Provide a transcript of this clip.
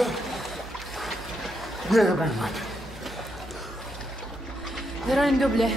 Good. Не, не, не. Героям дубля.